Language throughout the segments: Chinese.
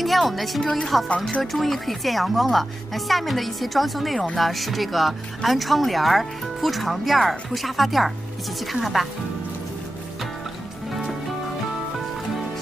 今天我们的青州一号房车终于可以见阳光了。那下面的一些装修内容呢，是这个安窗帘儿、铺床垫儿、铺沙发垫儿，一起去看看吧。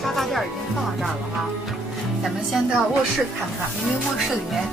沙发垫儿已经放到这儿了哈，咱们先到卧室看看，因为卧室里面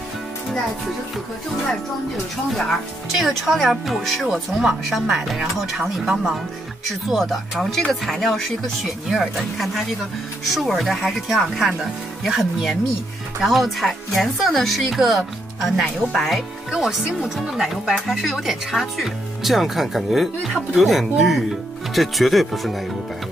现在此时此刻正在装这个窗帘儿。这个窗帘布是我从网上买的，然后厂里帮忙。制作的，然后这个材料是一个雪尼尔的，你看它这个竖纹的还是挺好看的，也很绵密。然后材颜色呢是一个呃奶油白，跟我心目中的奶油白还是有点差距。这样看感觉因为它不有点绿，这绝对不是奶油白了，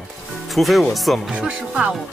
除非我色盲。说实话，我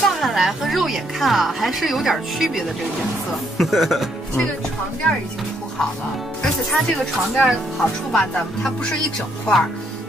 放下来和肉眼看啊，还是有点区别的这个颜色。这个床垫已经铺好了，而且它这个床垫好处吧，咱们它不是一整块儿。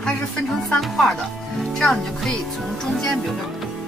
它是分成三块的，这样你就可以从中间，比如说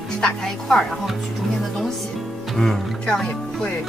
只打开一块，然后取中间的东西，嗯，这样也不会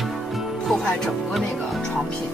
破坏整个那个床品。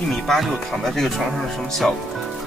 一米八六躺在这个床上是什么效果？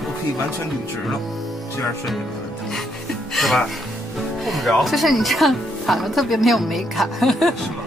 我可以完全捋直了，这样睡没问题，是吧？碰不着。就是你这样躺着特别没有美感。是吗？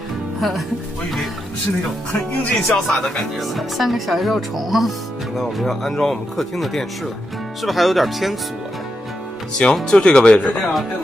我以为是那种很英俊潇洒的感觉呢，像个小肉虫。现在我们要安装我们客厅的电视了。是不是还有点偏左呀？行，就这个位置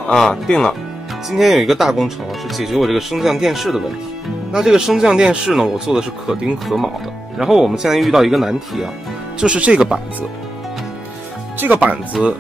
啊，定了。今天有一个大工程是解决我这个升降电视的问题。那这个升降电视呢，我做的是可钉可铆的。然后我们现在遇到一个难题啊，就是这个板子，这个板子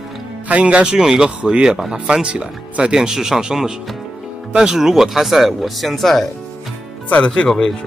它应该是用一个荷叶把它翻起来，在电视上升的时候。但是如果它在我现在在的这个位置，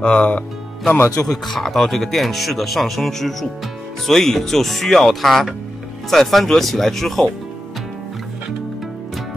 呃，那么就会卡到这个电视的上升支柱。所以就需要它在翻折起来之后，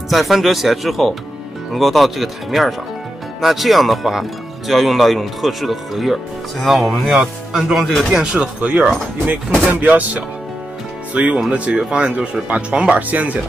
在翻折起来之后，能够到这个台面上。那这样的话，就要用到一种特制的合页。现在我们要安装这个电视的合页啊，因为空间比较小，所以我们的解决方案就是把床板掀起来，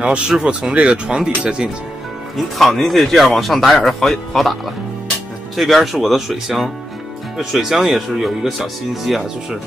然后师傅从这个床底下进去，您躺进去，这样往上打眼儿好好打了。这边是我的水箱，这水箱也是有一个小心机啊，就是。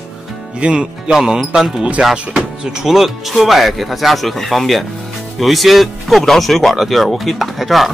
一定要能单独加水，就除了车外给它加水很方便，有一些够不着水管的地儿，我可以打开这儿，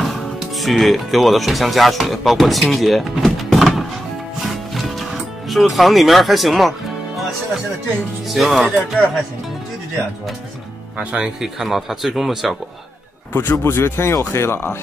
去给我的水箱加水，包括清洁。是不是躺里面还行吗？啊，行了行了，这行啊，这这儿还行，就就这样做行。马上也可以看到它最终的效果了。不知不觉天又黑了啊，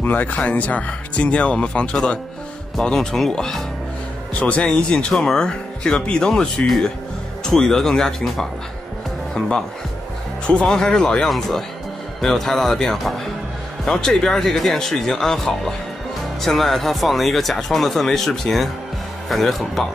我们来看一下今天我们房车的劳动成果。首先一进车门，这个壁灯的区域。处理得更加平滑了，很棒。厨房还是老样子，没有太大的变化。然后这边这个电视已经安好了，现在它放了一个假窗的氛围视频，感觉很棒。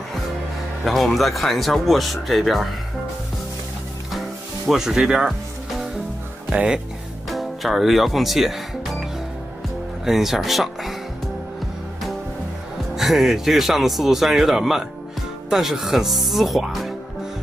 然后我们再看一下卧室这边，卧室这边，哎，这儿有一个遥控器，摁一下上。嘿，这个上的速度虽然有点慢，但是很丝滑。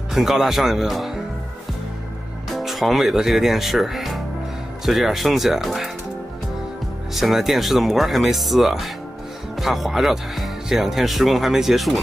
很高大上，有没有？床尾的这个电视就这样升起来了。现在电视的膜还没撕啊，怕划着它。这两天施工还没结束呢。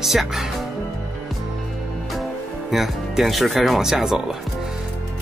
下，你看电视开始往下走了。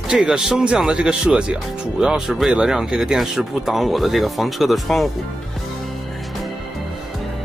这个升降的这个设计啊，主要是为了让这个电视不挡我的这个房车的窗户，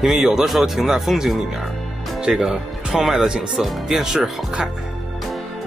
因为有的时候停在风景里面，这个。窗外的景色比电视好看，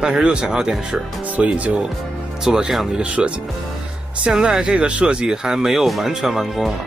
但是又想要电视，所以就做了这样的一个设计。现在这个设计还没有完全完工啊。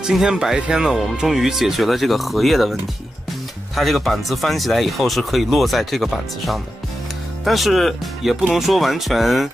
今天白天呢，我们终于解决了这个荷叶的问题。它这个板子翻起来以后是可以落在这个板子上的，但是也不能说完全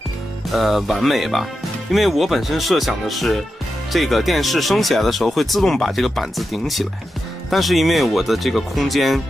呃完美吧，因为我本身设想的是这个电视升起来的时候会自动把这个板子顶起来，但是因为我的这个空间。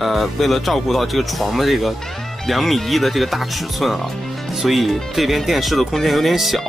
呃，为了照顾到这个床的这个两米一的这个大尺寸啊，所以这边电视的空间有点小，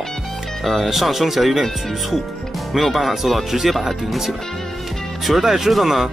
呃，上升起来有点局促，没有办法做到直接把它顶起来。取而代之的呢，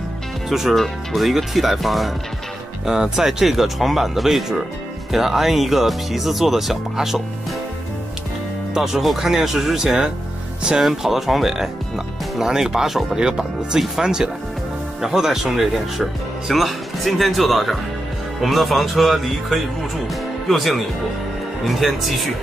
就是我的一个替代方案，呃，在这个床板的位置给它安一个皮子做的小把手，到时候看电视之前，先跑到床尾，拿拿那个把手把这个板子自己翻起来。然后再升这个电视。行了，今天就到这儿。我们的房车离可以入住又近了一步，明天继续。